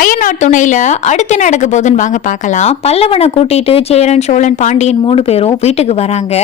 அயனார் துணையில அடுத்து நடக்க போகுதுன்னு வாங்க பார்க்கலாம். பல்லவனை கூட்டிட்டு சேரன் சோழன் பாண்டியன் மூணு பேரும் வீட்டுக்கு வராங்க.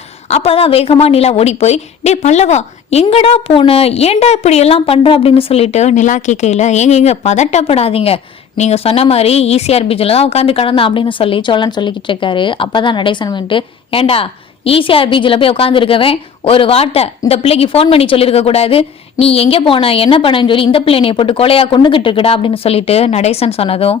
அப்பதான் வேகமா நிலா ஓடி போய் டே பல்லவா எங்கடா போன? ஏன்டா இப்படி எல்லாம் பண்ற? அப்படின்னு சொல்லிட்டு நிலா கேட்கையில எங்க எங்க பதட்டப்படாதீங்க. நீங்க சொன்ன மாதிரி ஈசிஆர் பீச்சில் தான் உட்காந்து கிடந்தான் அப்படின்னு சொல்லி சோழன் சொல்லிக்கிட்டு இருக்காரு. அப்பதான் நடேசன் வந்துட்டு ஏண்டா ஈஸியாக பீச்சில் போய் உட்காந்துருக்கவன் ஒரு வார்த்தை இந்த பிள்ளைக்கு ஃபோன் பண்ணி சொல்லியிருக்க கூடாது. நீ எங்கே போன என்ன பண்ணன்னு சொல்லி இந்த பிள்ளை போட்டு கொலையா கொண்டுகிட்டு இருக்குடா அப்படின்னு சொல்லிட்டு நடேசன் சொன்னதும்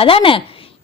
அதானே?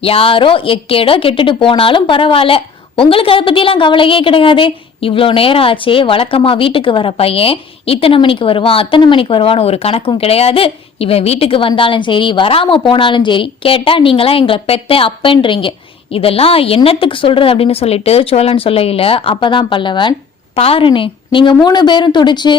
யாரோ எக்கேடோ கெட்டுட்டு போனாலும் பரவாயில்ல. உங்களுக்கு அதை பற்றிலாம் கவலையே கிடையாது. இவ்வளோ நேரம் ஆச்சே வழக்கமாக வீட்டுக்கு வர பையன் இத்தனை மணிக்கு வருவான் அத்தனை மணிக்கு வருவான்னு ஒரு கணக்கும் கிடையாது. இவன் வீட்டுக்கு வந்தாலும் சரி வராமல் போனாலும் சரி கேட்டால் நீங்களாம் எங்களை பெத்த அப்பன்றீங்க. இதெல்லாம் என்னத்துக்கு சொல்றது அப்படின்னு சொல்லிட்டு சோழன் சொல்லையில அப்பதான் பல்லவன். பாருனே நீங்க மூணு பேரும் துடிச்சு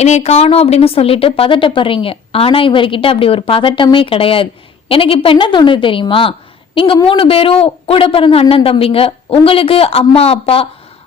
என்னை காணோம் அப்படின்னு சொல்லிட்டு பதட்டப்படுறீங்க. ஆனா இவர்கிட்ட அப்படி ஒரு பதட்டமே கிடையாது. எனக்கு இப்ப என்ன தோணுது தெரியுமா? நீங்க மூணு பேரும் கூட பிறந்த அண்ணன் தம்பிங்க. உங்களுக்கு அம்மா அப்பா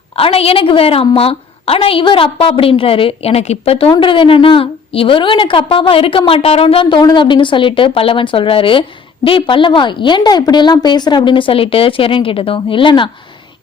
ஆனா எனக்கு வேற அம்மா ஆனா இவர் அப்பா அப்படின்றாரு. எனக்கு இப்ப தோன்றது என்னன்னா இவரும் எனக்கு அப்பாவா இருக்க மாட்டாரோன்னு தான் தோணுது அப்படின்னு சொல்லிட்டு பல்லவன் சொல்றாரு. டேய் பல்லவா ஏன்டா இப்படியெல்லாம் பேசுகிற அப்படின்னு சொல்லிட்டு சேரன் கேட்டதும் இல்லைண்ணா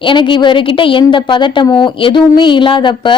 எனக்கு இவர்கிட்ட எந்த பதட்டமோ எதுவுமே இல்லாதப்ப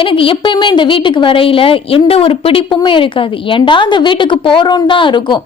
எனக்கு எப்பயுமே இந்த வீட்டுக்கு வரையில எந்த ஒரு பிடிப்புமே இருக்காது. ஏன்டா இந்த வீட்டுக்கு போகிறோன்னு தான் இருக்கும்.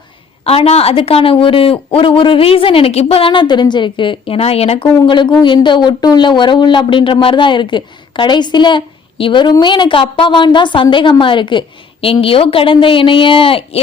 ஆனால் அதுக்கான ஒரு ஒரு ஒரு ரீசன் எனக்கு இப்போதானே தெரிஞ்சிருக்கு. ஏன்னா எனக்கும் உங்களுக்கும் எந்த ஒட்டும் இல்லை உறவு இல்லை அப்படின்ற மாதிரி தான் இருக்குது கடைசியில் இவருமே எனக்கு அப்பாவான் தான் சந்தேகமாக இருக்குது எங்கேயோ கடந்த என்னைய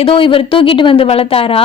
ஏதோ இவர் தூக்கிட்டு வந்து வளர்த்தாரா?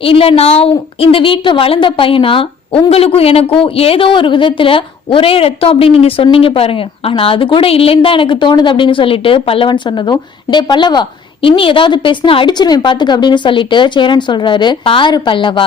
இல்லை நான் உங்- இந்த வீட்டில் வளர்ந்த பையனா? உங்களுக்கும் எனக்கும் ஏதோ ஒரு விதத்தில் ஒரே ரத்தம் அப்படின்னு நீங்கள் சொன்னீங்க பாருங்க. ஆனால் அது கூட இல்லைன்னு தான் எனக்கு தோணுது அப்படின்னு சொல்லிட்டு பல்லவன் சொன்னதும் டே பல்லவா இன்னும் ஏதாவது பேசினா அடிச்சிருவேன் பார்த்துக்க அப்படின்னு சொல்லிட்டு சேரன் சொல்கிறாரு பாரு பல்லவா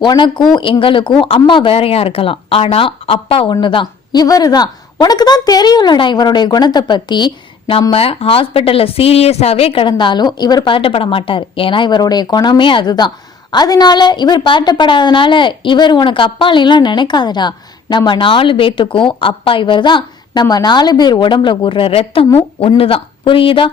உனக்கும் எங்களுக்கும் அம்மா வேறையா இருக்கலாம். ஆனால் அப்பா ஒன்று தான் இவரு தான் உனக்கு தான் தெரியும்லடா இவருடைய குணத்தை பற்றி நம்ம ஹாஸ்பிட்டலில் சீரியஸாகவே கிடந்தாலும் இவர் பதட்டப்பட மாட்டார். ஏன்னா இவருடைய குணமே அதுதான். அதனால இவர் பாட்டப்படாதனால இவர் உனக்கு அப்பாலாம் நினைக்காதடா. நம்ம நாலு பேத்துக்கும் அப்பா இவர் தான் நம்ம நாலு பேர் உடம்புல கூடுற ரத்தமும் ஒண்ணுதான். புரியுதா?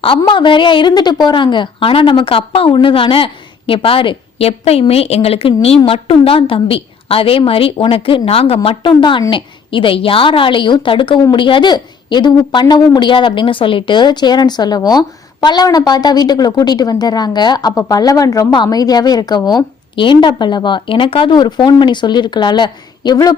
அம்மா வேறையா இருந்துட்டு போறாங்க. ஆனா நமக்கு அப்பா ஒண்ணுதானே? இங்க பாரு எப்பயுமே எங்களுக்கு நீ மட்டும்தான் தம்பி. அதே மாதிரி உனக்கு நாங்க மட்டும்தான் அண்ணன் இதை யாராலையும் தடுக்கவும் முடியாது எதுவும் பண்ணவும் முடியாது அப்படின்னு சொல்லிட்டு சேரன் சொல்லவும் பல்லவனை பார்த்தா வீட்டுக்குள்ள கூட்டிட்டு வந்துடுறாங்க. அப்ப பல்லவன் ரொம்ப அமைதியாவே இருக்கவும் ஏண்டா பல்லவா எனக்காவது ஒரு ஃபோன் பண்ணி சொல்லியிருக்கலாம்ல எவ்வளோ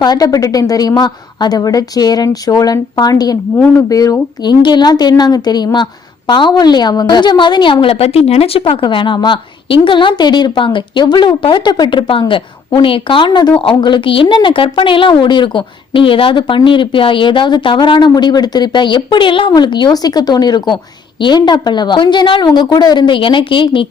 பதட்டப்பட்டுட்டேன் தெரியுமா? அதை விட சேரன் சோழன் பாண்டியன் மூணு பேரும் எங்கெல்லாம் தேடினாங்க தெரியுமா? பாவம் இல்லையா அவங்க? கொஞ்சமாவது நீ அவங்கள பத்தி நினைச்சு பார்க்க வேணாமா? எங்கெல்லாம் தேடி இருப்பாங்க? எவ்வளவு பதட்டப்பட்டிருப்பாங்க? உன்னைய காணதும் அவங்களுக்கு என்னென்ன கற்பனையெல்லாம் ஓடி இருக்கும்? நீ ஏதாவது பண்ணியிருப்பியா? ஏதாவது தவறான முடிவெடுத்திருப்பியா? எப்படியெல்லாம் அவங்களுக்கு யோசிக்க தோணியிருக்கும்? ஏண்டா பல்லவா? கொஞ்ச நாள் உங்க கூட இருந்த எனக்கே நீ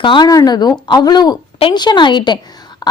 காணானதும் அவ்வளோ டென்ஷன் ஆகிட்டேன்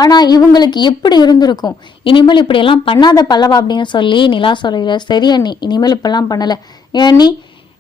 ஆனால் இவங்களுக்கு எப்படி இருந்திருக்கும்? இனிமேல் இப்படியெல்லாம் பண்ணாத பல்லவா அப்படின்னு சொல்லி நிலா சொல்லல சரி அண்ணி இனிமேல் இப்பெல்லாம் பண்ணலை. ஏன் நீ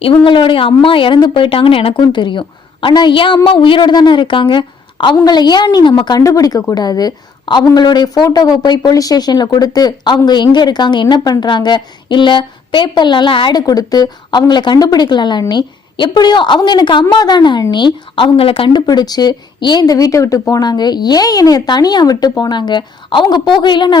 இவங்களுடைய அம்மா இறந்து போயிட்டாங்கன்னு எனக்கும் தெரியும். ஆனால் ஏன் அம்மா உயிரோடு தானே இருக்காங்க? அவங்கள ஏன் நீ நம்ம கண்டுபிடிக்க கூடாது? அவங்களுடைய ஃபோட்டோவை போய் போலீஸ் ஸ்டேஷனில் கொடுத்து அவங்க எங்கே இருக்காங்க என்ன பண்ணுறாங்க இல்லை பேப்பர்லலாம் ஆடு கொடுத்து அவங்கள கண்டுபிடிக்கலாம்ல அண்ணி? எப்படியோ அவங்க எனக்கு அம்மா தானே அண்ணி. அவங்கள கண்டுபிடிச்சு ஏன் இந்த வீட்டை விட்டு போனாங்க? ஏன் என்னைய தனியா விட்டு போனாங்க? அவங்க போகையில நான்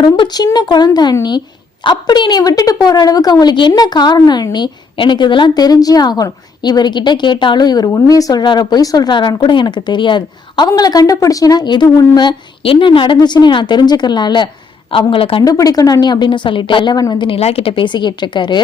ரொம்ப சின்ன குழந்தை அண்ணி. அப்படி என்னை விட்டுட்டு போற அளவுக்கு அவங்களுக்கு என்ன காரணம் அண்ணி? எனக்கு இதெல்லாம் தெரிஞ்சே ஆகணும். இவர்கிட்ட கேட்டாலும் இவர் உண்மையை சொல்றாரா பொய் சொல்றாரான்னு கூட எனக்கு தெரியாது. அவங்கள கண்டுபிடிச்சினா எது உண்மை? என்ன நடந்துச்சுன்னு நான் தெரிஞ்சுக்கலாம்ல. அவங்கள கண்டுபிடிக்கணும் அண்ணி அப்படின்னு சொல்லிட்டு அல்லவன் வந்து நிலா கிட்ட பேசிக்கிட்டு இருக்காரு.